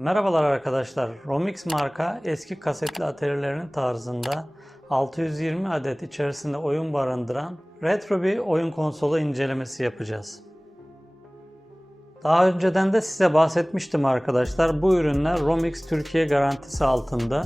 Merhabalar arkadaşlar. Romix marka eski kasetli atarilerin tarzında 620 adet içerisinde oyun barındıran retro bir oyun konsolu incelemesi yapacağız. Daha önceden de size bahsetmiştim arkadaşlar. Bu ürünler Romix Türkiye garantisi altında.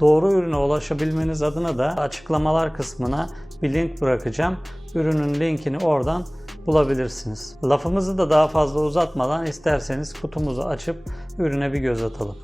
Doğru ürüne ulaşabilmeniz adına da açıklamalar kısmına bir link bırakacağım. Ürünün linkini oradan bulabilirsiniz. Lafımızı da daha fazla uzatmadan isterseniz kutumuzu açıp ürüne bir göz atalım.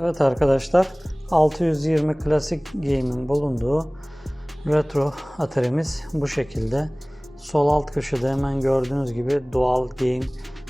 Evet arkadaşlar 620 klasik game'in bulunduğu retro atarimiz bu şekilde. Sol alt köşede hemen gördüğünüz gibi dual game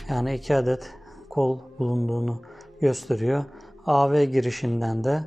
yani iki adet kol bulunduğunu gösteriyor. AV girişinden de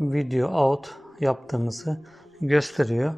video out yaptığımızı gösteriyor.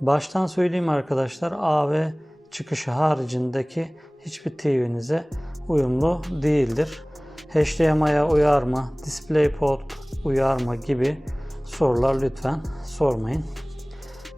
Baştan söyleyeyim arkadaşlar AV çıkışı haricindeki hiçbir TV'nize uyumlu değildir. HDMI'ye uyar mı, DisplayPort uyar mı gibi sorular lütfen sormayın.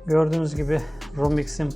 Gördüğünüz gibi Romix'in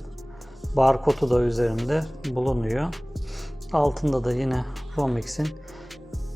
barkodu da üzerinde bulunuyor. Altında da yine Romix'in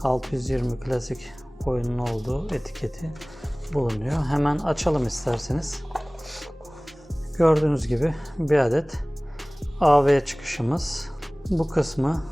620 klasik oyunun olduğu etiketi bulunuyor. Hemen açalım isterseniz. Gördüğünüz gibi bir adet AV çıkışımız. Bu kısmı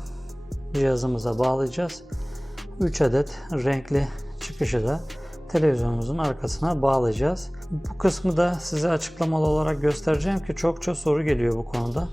cihazımıza bağlayacağız. 3 adet renkli çıkışı da televizyonumuzun arkasına bağlayacağız. Bu kısmı da size açıklamalı olarak göstereceğim ki çokça soru geliyor bu konuda.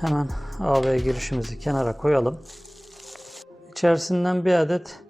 Hemen AV girişimizi kenara koyalım. İçerisinden bir adet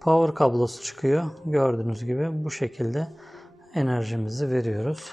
power kablosu çıkıyor. Gördüğünüz gibi bu şekilde enerjimizi veriyoruz.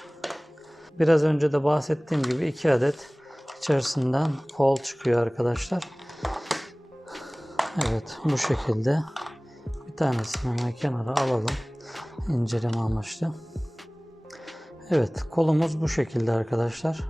Biraz önce de bahsettiğim gibi iki adet içerisinden kol çıkıyor arkadaşlar. Evet bu şekilde bir tanesini hemen kenara alalım inceleme amaçlı. Evet kolumuz bu şekilde arkadaşlar.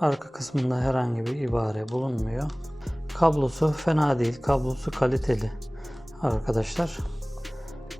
Arka kısmında herhangi bir ibare bulunmuyor. Kablosu fena değil. Kablosu kaliteli arkadaşlar.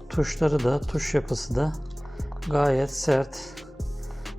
Tuşları da tuş yapısı da gayet sert.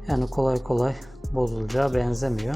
Yani kolay kolay bozulacağı benzemiyor.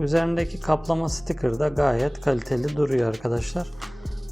Üzerindeki kaplama sticker da gayet kaliteli duruyor arkadaşlar.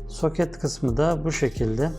Soket kısmı da bu şekilde.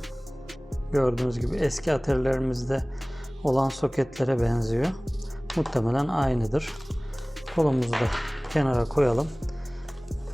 Gördüğünüz gibi eski atarilerimizde olan soketlere benziyor. Muhtemelen aynıdır. Kolumuzu da kenara koyalım.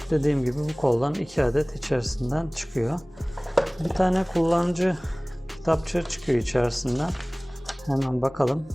Dediğim gibi bu koldan iki adet içerisinden çıkıyor. Bir tane kullanıcı kitapçığı çıkıyor içerisinden. Hemen bakalım.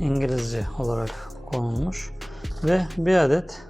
İngilizce olarak konulmuş. Ve bir adet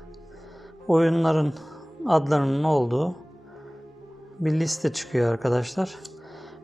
oyunların adlarının olduğu bir liste çıkıyor arkadaşlar.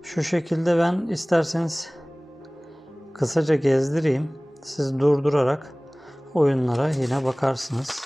Şu şekilde ben isterseniz kısaca gezdireyim. Siz durdurarak oyunlara yine bakarsınız.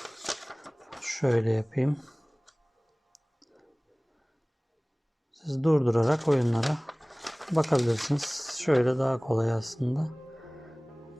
Şöyle yapayım. Siz durdurarak oyunlara bakabilirsiniz. Şöyle daha kolay aslında.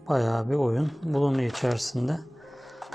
Bayağı bir oyun bulunuyor içerisinde.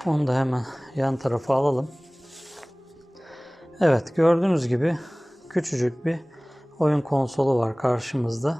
Onu da hemen yan tarafa alalım. Evet gördüğünüz gibi küçücük bir oyun konsolu var karşımızda.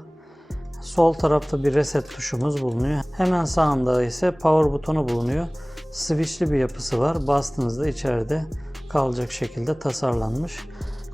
Sol tarafta bir reset tuşumuz bulunuyor. Hemen sağında ise power butonu bulunuyor. Switchli bir yapısı var. Bastığınızda içeride kalacak şekilde tasarlanmış.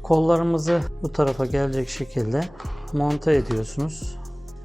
Kollarımızı bu tarafa gelecek şekilde monte ediyorsunuz.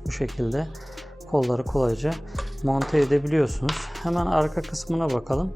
Bu şekilde kolları kolayca monte edebiliyorsunuz. Hemen arka kısmına bakalım.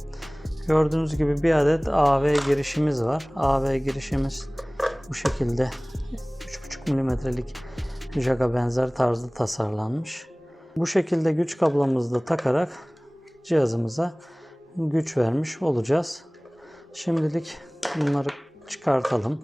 Gördüğünüz gibi bir adet AV girişimiz var. AV girişimiz bu şekilde 3,5 mm'lik jaga benzer tarzda tasarlanmış. Bu şekilde güç kablomuzu da takarak cihazımıza güç vermiş olacağız. Şimdilik bunları çıkartalım.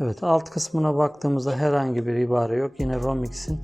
Evet alt kısmına baktığımızda herhangi bir ibare yok. Yine Romix'in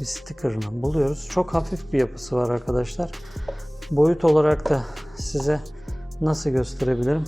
bir sticker'ını buluyoruz. Çok hafif bir yapısı var arkadaşlar. Boyut olarak da size nasıl gösterebilirim?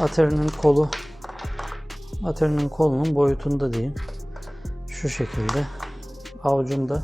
Atari'nin kolu Atari'nin kolunun boyutunda diyeyim. Şu şekilde. Avucumda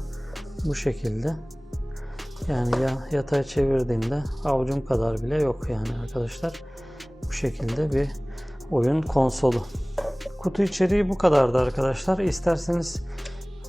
bu şekilde. Yani ya yatay çevirdiğimde avucum kadar bile yok yani arkadaşlar. Bu şekilde bir oyun konsolu. Kutu içeriği bu kadardı arkadaşlar. İsterseniz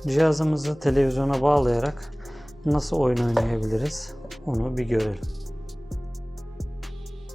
cihazımızı televizyona bağlayarak nasıl oyun oynayabiliriz onu bir görelim.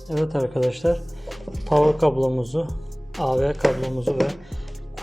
Evet arkadaşlar power kablomuzu AV kablomuzu ve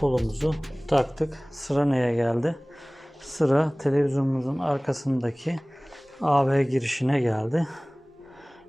kolumuzu taktık. Sıra neye geldi? Sıra televizyonumuzun arkasındaki AV girişine geldi.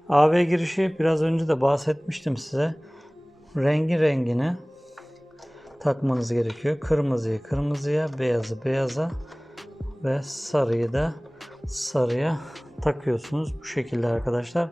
AV girişi biraz önce de bahsetmiştim size. Rengi rengine takmanız gerekiyor. Kırmızıyı kırmızıya, beyazı beyaza ve sarıyı da sarıya takıyorsunuz. Bu şekilde arkadaşlar.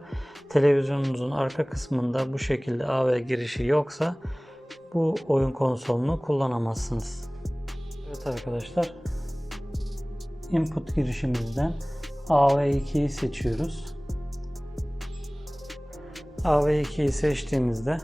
Televizyonunuzun arka kısmında bu şekilde AV girişi yoksa bu oyun konsolunu kullanamazsınız. Evet arkadaşlar. Input girişimizden AV2'yi seçiyoruz. AV2'yi seçtiğimizde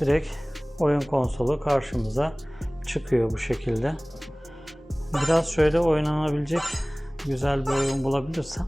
direkt oyun konsolu karşımıza çıkıyor bu şekilde. Biraz şöyle oynanabilecek güzel bir oyun bulabilirsem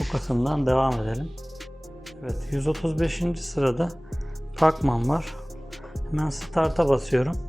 bu kısımdan devam edelim. Evet 135. sırada Pac-Man var. Hemen start'a basıyorum.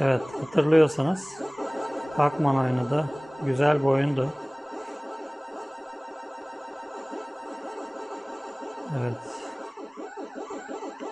Evet hatırlıyorsanız Pac-Man oyunu da güzel bir oyundu. Evet.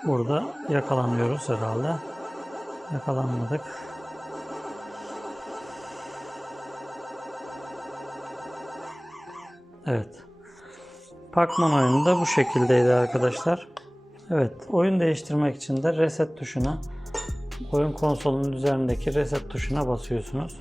Burada yakalanıyoruz herhalde. Yakalanmadık. Evet. Pac-Man oyunu da bu şekildeydi arkadaşlar. Evet, oyun değiştirmek için de reset tuşuna oyun konsolunun üzerindeki reset tuşuna basıyorsunuz.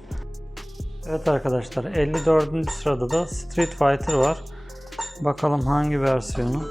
Evet arkadaşlar 54. sırada da Street Fighter var. Bakalım hangi versiyonu.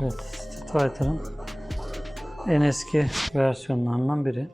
Evet Street Fighter'ın en eski versiyonlarından biri.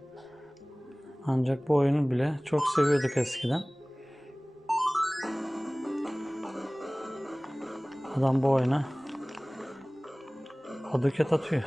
Ancak bu oyunu bile çok seviyorduk eskiden. Adam bu oyuna aduket atıyor.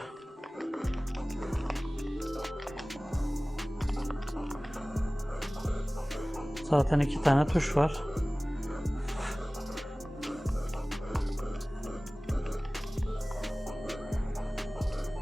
Zaten iki tane tuş var.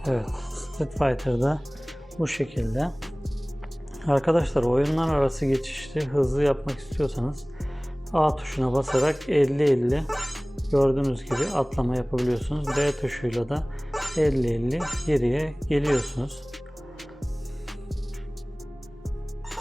Evet, Street Fighter'da bu şekilde. Arkadaşlar oyunlar arası geçişi hızlı yapmak istiyorsanız A tuşuna basarak 50-50 gördüğünüz gibi atlama yapabiliyorsunuz. B tuşuyla da 50-50 geriye geliyorsunuz.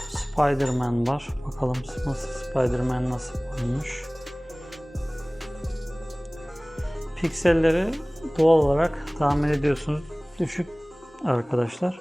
Spider-Man var. Bakalım nasıl Spider-Man nasıl olmuş. Pikselleri doğal olarak tahmin ediyorsunuz düşük arkadaşlar.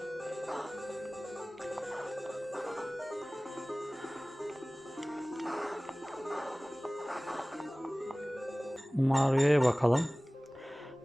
Mario'ya bakalım.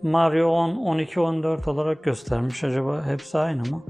Mario 10, 12, 14 olarak göstermiş. Acaba hepsi aynı mı?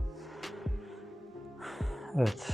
Evet.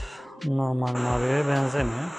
Normal Mario'ya benzemiyor.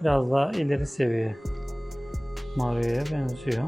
Biraz daha ileri seviye Mario'ya benziyor.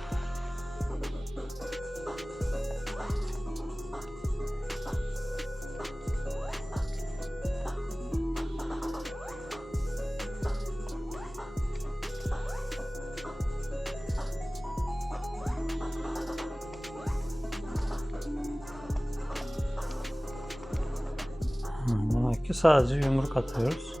Sadece yumruk atıyoruz.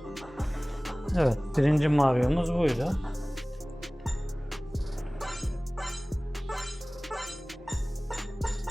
Evet, birinci Mario'muz buydu.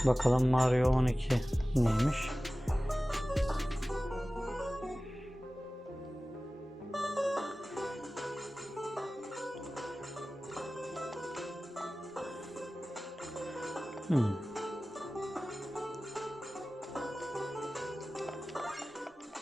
Bakalım Mario 12 neymiş? Hmm.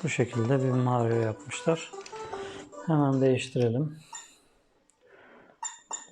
Bu şekilde bir Mario yapmışlar. Hemen değiştirelim.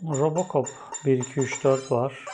Robocop 1 2 3 4 var.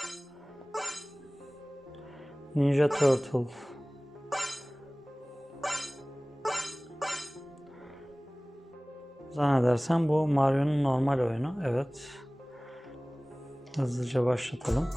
Ninja Turtle. Zannedersem bu Mario'nun normal oyunu. Evet. Hızlıca başlatalım.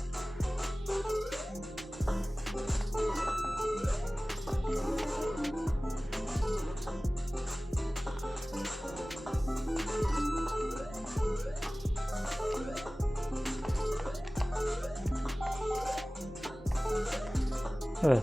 Evet.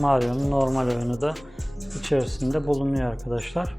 Mario'nun normal oyunu da içerisinde bulunuyor arkadaşlar.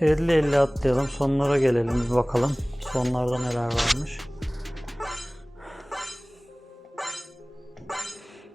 50-50 atlayalım. Sonlara gelelim bir bakalım. Sonlarda neler varmış.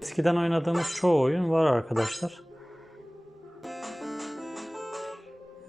Eskiden oynadığımız çoğu oyun var arkadaşlar.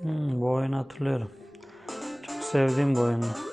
Hmm, bu oyunu hatırlıyorum. Çok sevdiğim bu oyunu.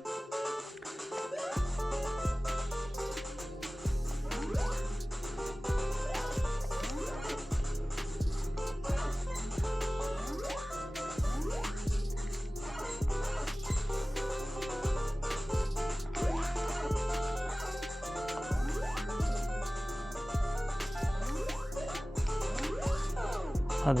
Hadi.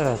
Evet.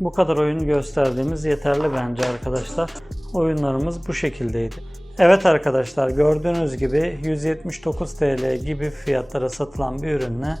Bu kadar oyun gösterdiğimiz yeterli bence arkadaşlar. Oyunlarımız bu şekildeydi. Evet arkadaşlar gördüğünüz gibi 179 TL gibi fiyatlara satılan bir ürünle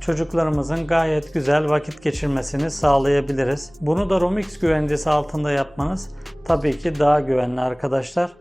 çocuklarımızın gayet güzel vakit geçirmesini sağlayabiliriz. Bunu da Romix güvencesi altında yapmanız tabii ki daha güvenli arkadaşlar.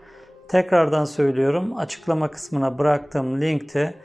Tekrardan söylüyorum açıklama kısmına bıraktığım linkte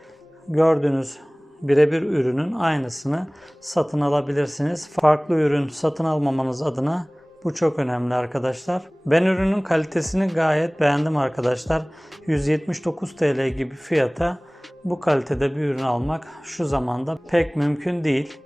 gördüğünüz birebir ürünün aynısını satın alabilirsiniz. Farklı ürün satın almamanız adına bu çok önemli arkadaşlar. Ben ürünün kalitesini gayet beğendim arkadaşlar. 179 TL gibi fiyata bu kalitede bir ürün almak şu zamanda pek mümkün değil.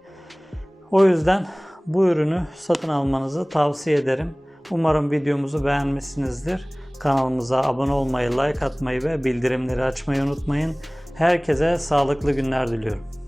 O yüzden bu ürünü satın almanızı tavsiye ederim. Umarım videomuzu beğenmişsinizdir. Kanalımıza abone olmayı, like atmayı ve bildirimleri açmayı unutmayın. Herkese sağlıklı günler diliyorum.